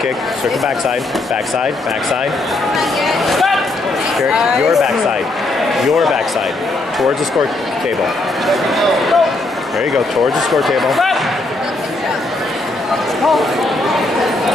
kick. Circle backside. Backside. Backside. Garrett, your backside. Your backside. Towards the score table. There you go. Towards the score table.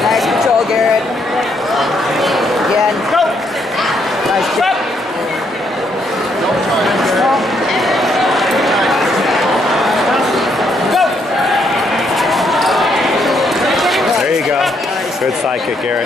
Nice control, Garrett. Again. Nice kick. There you go. Good side kick, Garrett.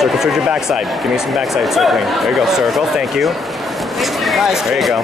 Circle towards your backside. Give me some backside circling. There you go. Circle. Thank you. Nice There you go.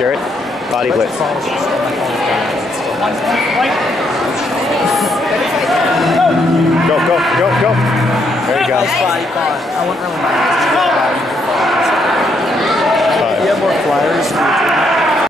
Garrett, body blitz. Go, go, go, go. There you go. Nice body part. I want to remind you. You have more flyers.